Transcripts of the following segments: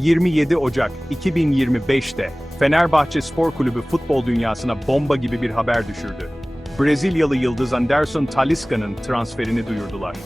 27 Ocak 2025'te Fenerbahçe Spor Kulübü futbol dünyasına bomba gibi bir haber düşürdü. Brezilyalı yıldız Anderson Talisca'nın transferini duyurdular.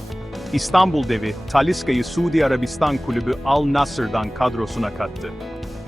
İstanbul devi Talisca'yı Suudi Arabistan kulübü Al Nassr'dan kadrosuna kattı.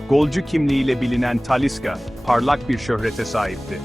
Golcü kimliğiyle bilinen Talisca, parlak bir şöhrete sahipti.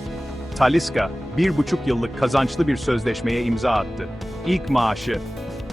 Talisca, bir buçuk yıllık kazançlı bir sözleşmeye imza attı. İlk maaşı,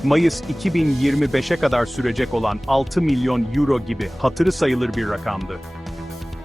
Mayıs 2025'e kadar sürecek olan 6 milyon euro gibi hatırı sayılır bir rakamdı.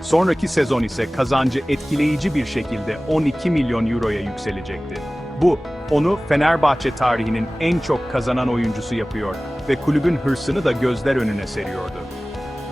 Sonraki sezon ise kazancı etkileyici bir şekilde 12 milyon euroya yükselecekti. Bu, onu Fenerbahçe tarihinin en çok kazanan oyuncusu yapıyor ve kulübün hırsını da gözler önüne seriyordu.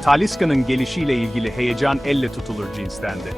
Talisca'nın gelişiyle ilgili heyecan elle tutulur cinstendi.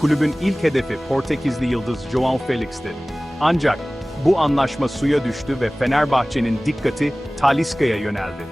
Kulübün ilk hedefi Portekizli yıldız João Felix'ti. Ancak bu anlaşma suya düştü ve Fenerbahçe'nin dikkati Talisca'ya yöneldi.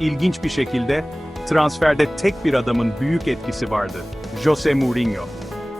İlginç bir şekilde transferde tek bir adamın büyük etkisi vardı. Jose Mourinho.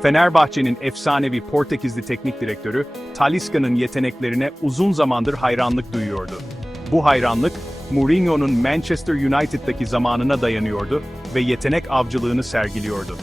Fenerbahçe'nin efsanevi Portekizli teknik direktörü Talisca'nın yeteneklerine uzun zamandır hayranlık duyuyordu. Bu hayranlık Mourinho'nun Manchester United'daki zamanına dayanıyordu ve yetenek avcılığını sergiliyordu.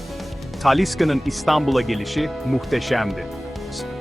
Talisca'nın İstanbul'a gelişi muhteşemdi.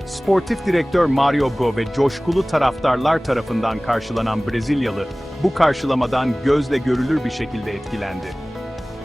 Sportif direktör Mario Go ve coşkulu taraftarlar tarafından karşılanan Brezilyalı, bu karşılamadan gözle görülür bir şekilde etkilendi.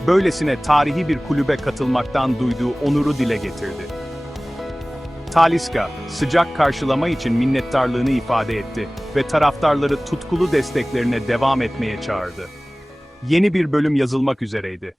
Böylesine tarihi bir kulübe katılmaktan duyduğu onuru dile getirdi. Talisca, sıcak karşılama için minnettarlığını ifade etti ve taraftarları tutkulu desteklerine devam etmeye çağırdı. Yeni bir bölüm yazılmak üzereydi.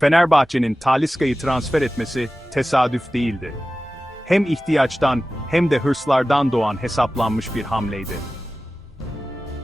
Fenerbahçe'nin Talisca'yı transfer etmesi tesadüf değildi. Hem ihtiyaçtan hem de hırslardan doğan hesaplanmış bir hamleydi.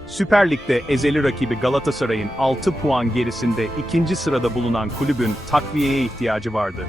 Süper Lig'de ezeli rakibi Galatasaray'ın 6 puan gerisinde ikinci sırada bulunan kulübün takviyeye ihtiyacı vardı.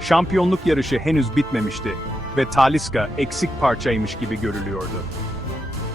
Şampiyonluk yarışı henüz bitmemişti ve Talisca eksik parçaymış gibi görülüyordu.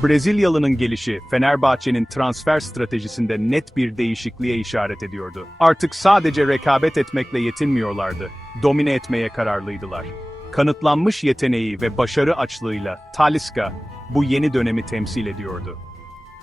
Brezilyalı'nın gelişi Fenerbahçe'nin transfer stratejisinde net bir değişikliğe işaret ediyordu. Artık sadece rekabet etmekle yetinmiyorlardı, domine etmeye kararlıydılar. Kanıtlanmış yeteneği ve başarı açlığıyla Talisca bu yeni dönemi temsil ediyordu.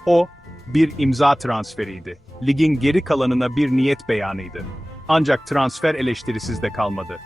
O, bir imza transferiydi. Ligin geri kalanına bir niyet beyanıydı. Ancak transfer eleştirisiz de kalmadı.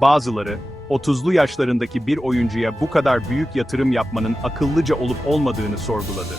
Bazıları, 30'lu yaşlarındaki bir oyuncuya bu kadar büyük yatırım yapmanın akıllıca olup olmadığını sorguladı.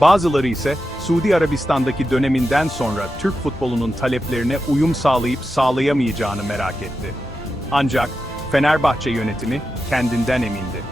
Bazıları ise, Suudi Arabistan'daki döneminden sonra Türk futbolunun taleplerine uyum sağlayıp sağlayamayacağını merak etti. Ancak, Fenerbahçe yönetimi kendinden emindi.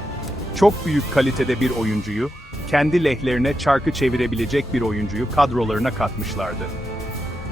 Çok büyük kalitede bir oyuncuyu, kendi lehlerine çarkı çevirebilecek bir oyuncuyu kadrolarına katmışlardı.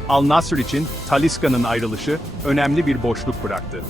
Al Nassr için Talisca'nın ayrılışı önemli bir boşluk bıraktı.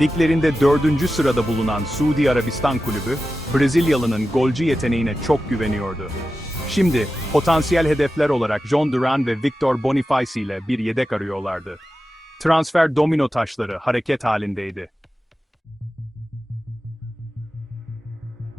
Liglerinde dördüncü sırada bulunan Suudi Arabistan kulübü, Brezilyalı'nın golcü yeteneğine çok güveniyordu. Şimdi, potansiyel hedefler olarak John Duran ve Victor Boniface ile bir yedek arıyorlardı. Transfer domino taşları hareket halindeydi.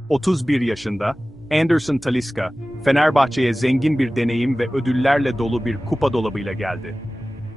31 yaşında, Anderson Talisca, Fenerbahçe'ye zengin bir deneyim ve ödüllerle dolu bir kupa dolabıyla geldi.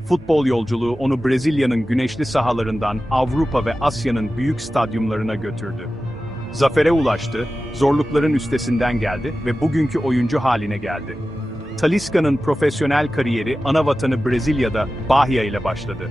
Futbol yolculuğu onu Brezilya'nın güneşli sahalarından Avrupa ve Asya'nın büyük stadyumlarına götürdü. Zafere ulaştı, zorlukların üstesinden geldi ve bugünkü oyuncu haline geldi. Talisca'nın profesyonel kariyeri ana vatanı Brezilya'da Bahia ile başladı.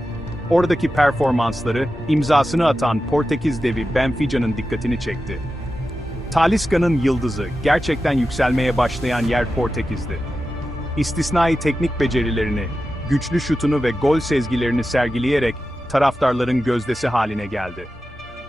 Oradaki performansları imzasını atan Portekiz devi Benfica'nın dikkatini çekti. Talisca'nın yıldızı gerçekten yükselmeye başlayan yer Portekiz'di. İstisnai teknik becerilerini, güçlü şutunu ve gol sezgilerini sergileyerek taraftarların gözdesi haline geldi.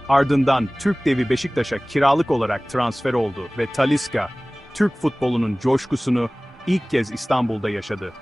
Ardından Türk devi Beşiktaş'a kiralık olarak transfer oldu ve Talisca, Türk futbolunun coşkusunu ilk kez İstanbul'da yaşadı.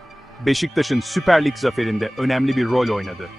Beşiktaş'ın Süper Lig zaferinde önemli bir rol oynadı.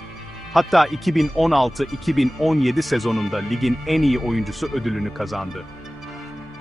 Hatta 2016-2017 sezonunda ligin en iyi oyuncusu ödülünü kazandı.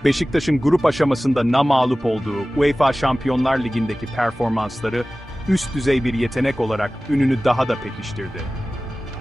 Beşiktaş'ın grup aşamasında namağlup olduğu UEFA Şampiyonlar Ligi'ndeki performansları üst düzey bir yetenek olarak ününü daha da pekiştirdi.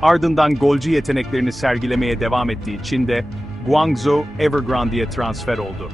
Ardından golcü yeteneklerini sergilemeye devam ettiği Çin'de Guangzhou Evergrande'ye transfer oldu.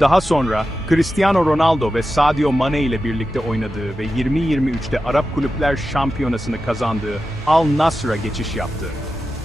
Daha sonra Cristiano Ronaldo ve Sadio Mane ile birlikte oynadığı ve 2023'te Arap Kulüpler Şampiyonası'nı kazandığı Al Nassr'a geçiş yaptı.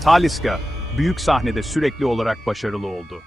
Talisca, büyük sahnede sürekli olarak başarılı oldu.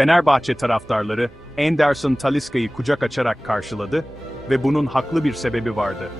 Fenerbahçe taraftarları Anderson Talisca'yı kucak açarak karşıladı ve bunun haklı bir sebebi vardı.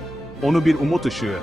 Onu bir umut ışığı,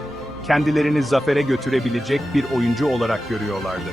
kendilerini zafere götürebilecek bir oyuncu olarak görüyorlardı.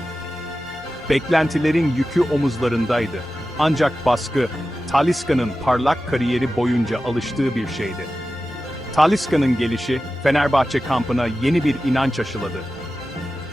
Beklentilerin yükü omuzlarındaydı. Ancak baskı, Talisca'nın parlak kariyeri boyunca alıştığı bir şeydi. Talisca'nın gelişi, Fenerbahçe kampına yeni bir inanç aşıladı.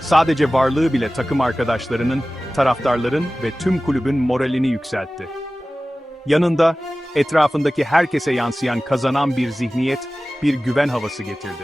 Sadece varlığı bile takım arkadaşlarının, taraftarların ve tüm kulübün moralini yükseltti. Yanında, etrafındaki herkese yansıyan kazanan bir zihniyet, bir güven havası getirdi.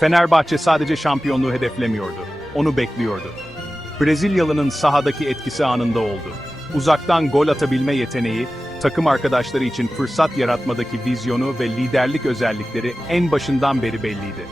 Fenerbahçe sadece şampiyonluğu hedeflemiyordu, onu bekliyordu. Brezilyalı'nın sahadaki etkisi anında oldu. Uzaktan gol atabilme yeteneği, takım arkadaşları için fırsat yaratmadaki vizyonu ve liderlik özellikleri en başından beri belliydi.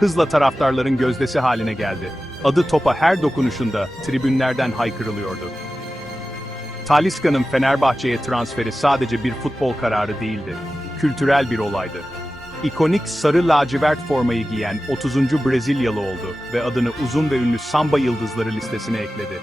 Hızla taraftarların gözdesi haline geldi. Adı topa her dokunuşunda tribünlerden haykırılıyordu. Talisca'nın Fenerbahçe'ye transferi sadece bir futbol kararı değildi. Kültürel bir olaydı. İkonik sarı lacivert formayı giyen 30. Brezilyalı oldu ve adını uzun ve ünlü samba yıldızları listesine ekledi.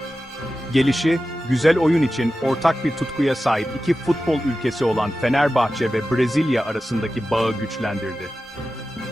Gelişi, güzel oyun için ortak bir tutkuya sahip iki futbol ülkesi olan Fenerbahçe ve Brezilya arasındaki bağı güçlendirdi.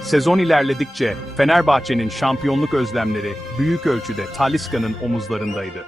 Sezon ilerledikçe Fenerbahçe'nin şampiyonluk özlemleri büyük ölçüde Talisca'nın omuzlarındaydı.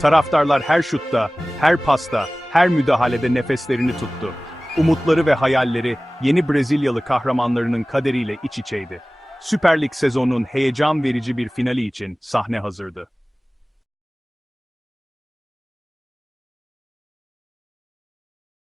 Taraftarlar her şutta, her pasta, her müdahalede nefeslerini tuttu. Umutları ve hayalleri yeni Brezilyalı kahramanlarının kaderiyle iç içeydi. Süper Lig sezonunun heyecan verici bir finali için sahne hazırdı.